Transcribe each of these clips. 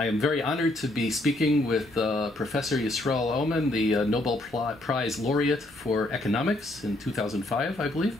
I am very honored to be speaking with uh, Professor Yisrael Aumann, the uh, Nobel Prize laureate for economics in 2005, I believe,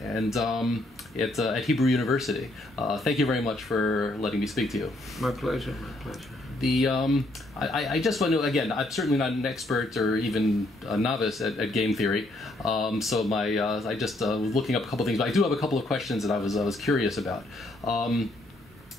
and um, at, uh, at Hebrew University. Uh, thank you very much for letting me speak to you. My pleasure, my pleasure. The um, I, I, just want to again. I'm certainly not an expert or even a novice at, at game theory. Um, so my uh, I just uh, was looking up a couple things, but I do have a couple of questions that I was I was curious about.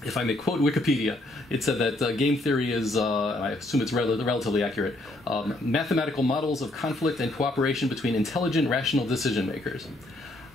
If I may quote Wikipedia, it said that uh, game theory is, uh, I assume it's rel- relatively accurate, um, mathematical models of conflict and cooperation between intelligent, rational decision makers.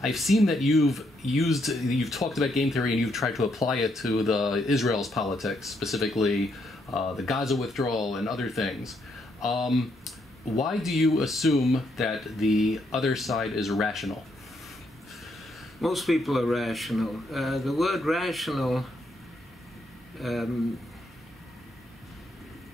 I've seen that you've used, you've talked about game theory and you've tried to apply it to the Israel's politics, specifically uh, the Gaza withdrawal and other things. Um, why do you assume that the other side is rational? Most people are rational. Uh, the word rational um,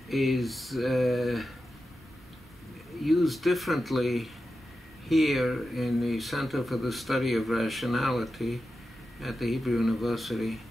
is uh, used differently here in the Center for the Study of Rationality at the Hebrew University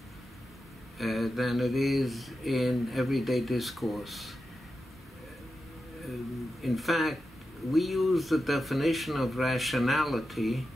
uh, than it is in everyday discourse. Um, in fact, we use the definition of rationality,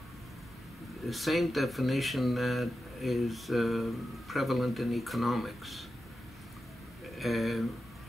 the same definition that is uh, prevalent in economics. Uh,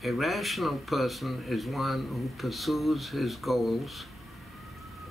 a rational person is one who pursues his goals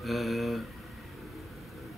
uh,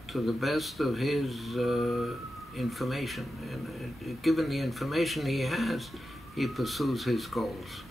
to the best of his uh, information. And uh, given the information he has, he pursues his goals.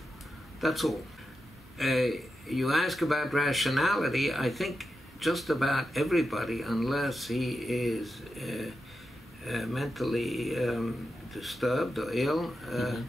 That's all. Uh, you ask about rationality, I think just about everybody, unless he is mentally um, disturbed or ill, mm-hmm.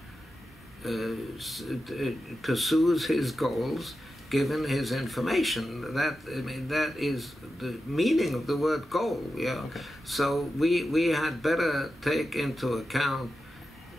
pursues his goals given his information. That I mean, that is the meaning of the word goal. Yeah. Okay. So we we had better take into account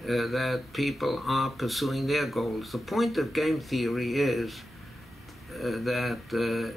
uh, that people are pursuing their goals. The point of game theory is uh, that uh,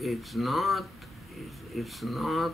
it's not it's not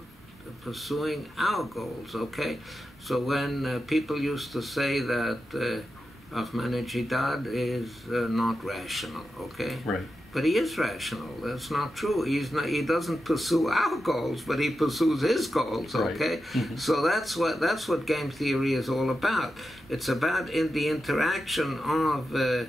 pursuing our goals. Okay. So when uh, people used to say that uh, Ahmadinejad is uh, not rational, okay? Right. But he is rational. That's not true. He's not. He doesn't pursue our goals, but he pursues his goals. Okay. Right. Mm-hmm. So that's what that's what game theory is all about. It's about in the interaction of uh,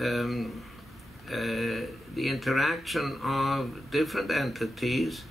um, uh, the interaction of different entities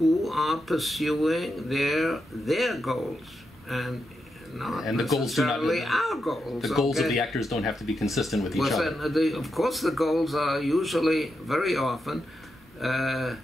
who are pursuing their their goals and not and the goals do not our goals. The goals okay? of the actors don't have to be consistent with each well, other. The, of course, the goals are usually very often. Uh,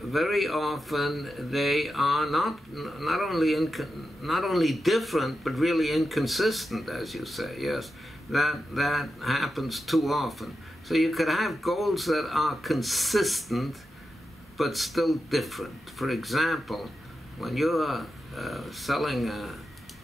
very often they are not not only not only different but really inconsistent, as you say. Yes, that that happens too often. So you could have goals that are consistent but still different. For example, when you're uh, selling a,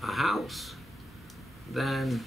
a house, then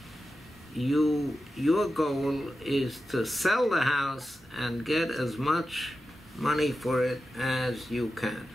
you your goal is to sell the house and get as much money for it as you can.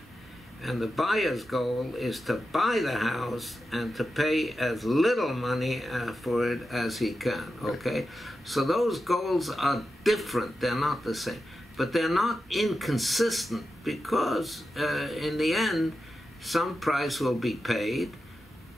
And the buyer's goal is to buy the house and to pay as little money uh, for it as he can. Okay? So those goals are different, they're not the same. But they're not inconsistent because uh, in the end, some price will be paid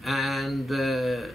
and uh,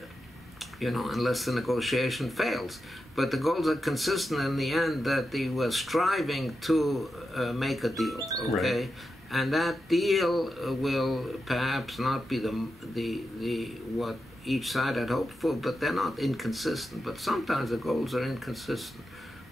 you know, unless the negotiation fails. But the goals are consistent in the end that they were striving to uh, make a deal. Okay. Right. And that deal will perhaps not be the, the, the what each side had hoped for, but they're not inconsistent. But sometimes the goals are inconsistent.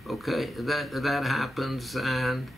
Okay, that that happens, and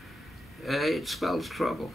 it spells trouble.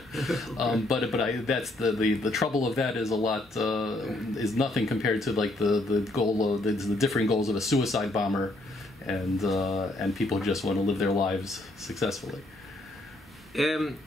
um, but but I, that's the, the, the trouble of that is a lot uh, is nothing compared to like the, the goal of the, the different goals of a suicide bomber, and uh, and people just want to live their lives successfully. Um,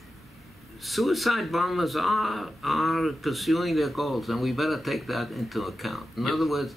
suicide bombers are are pursuing their goals, and we better take that into account. In other words,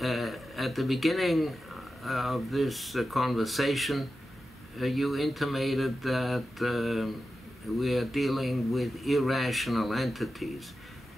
uh, at the beginning of this uh, conversation uh, you intimated that uh, we are dealing with irrational entities.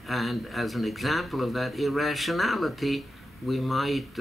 And as an example of that irrationality, we might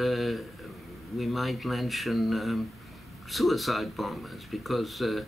we might mention um, suicide bombers because uh,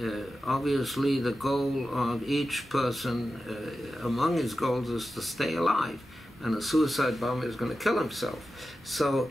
uh, obviously the goal of each person uh, among his goals is to stay alive, and a suicide bomber is going to kill himself. So.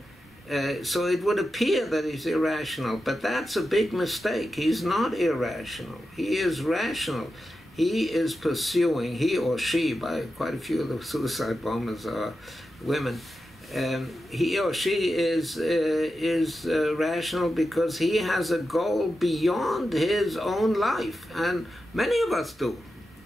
Uh, so it would appear that he's irrational, but that's a big mistake. He's not irrational. He is rational. He is pursuing, he or she, by quite a few of the suicide bombers are women, um, he or she is uh, is uh, rational because he has a goal beyond his own life, and many of us do.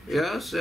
Yes,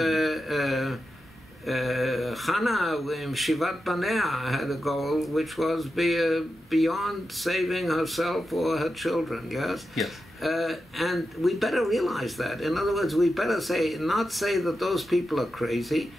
uh, Hannah in Shivat Banea had a goal which was be, uh, beyond saving herself or her children. Yes. Yes. Uh, and we better realize that. In other words, we better say not say that those people are crazy.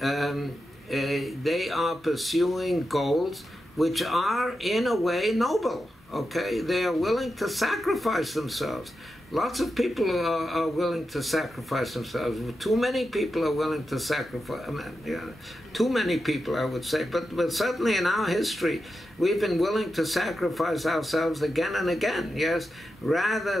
Um, uh, they are pursuing goals which are, in a way, noble. Okay, they are willing to sacrifice themselves. Lots of people are, are willing to sacrifice themselves. Too many people are willing to sacrifice. I mean, too many people, I would say. But but certainly in our history, we've been willing to sacrifice ourselves again and again. Yes, rather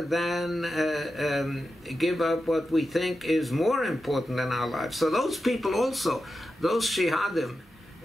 than uh, um, give up what we think is more important in our lives. So those people also those shahadim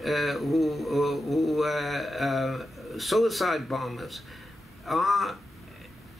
uh, who, who uh, uh, suicide bombers are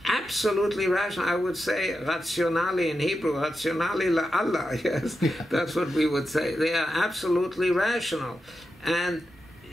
absolutely rational. I would say rationali in Hebrew, rationali la Allah. Yes, that's what we would say. They are absolutely rational, and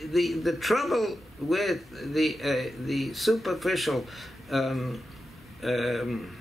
the the trouble with the uh, the superficial um, um,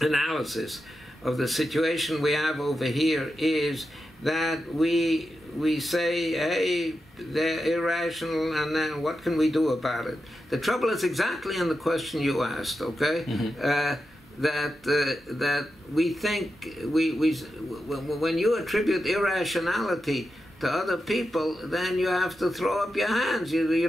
analysis of the situation we have over here is that we we say, hey, they're irrational, and then what can we do about it? The trouble is exactly in the question you asked. Okay, mm-hmm. uh, that uh, that we think we we when you attribute irrationality to other people, then you have to throw up your hands. You, you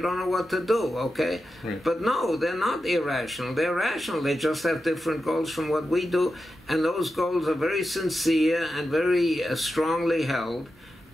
don't know what to do, okay? Right. But no, they're not irrational. They're rational. They just have different goals from what we do, and those goals are very sincere and very uh, strongly held,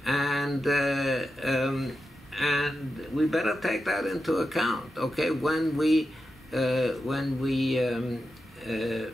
and uh, um, and we better take that into account, okay? When we uh, when we um, uh,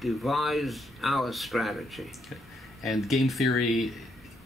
devise our strategy. Okay. And game theory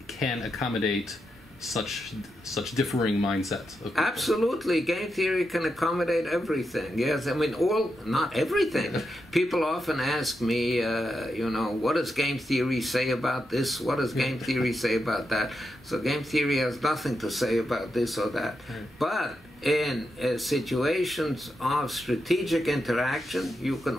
can accommodate such such differing mindsets. Absolutely, game theory can accommodate everything. Yes, I mean all not everything. People often ask me, uh, you know, what does game theory say about this? What does game theory say about that? So game theory has nothing to say about this or that. But in uh, situations of strategic interaction, you can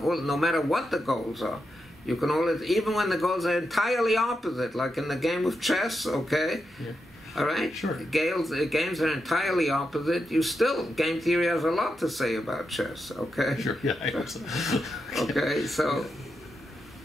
all, no matter what the goals are, you can always, even when the goals are entirely opposite, like in the game of chess, okay? Yeah all right? Sure. Gales, uh, games are entirely opposite. You still, game theory has a lot to say about chess, okay? Sure, yeah, I hope so. okay, so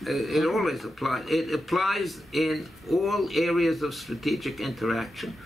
it, it always applies. It applies in all areas of strategic interaction.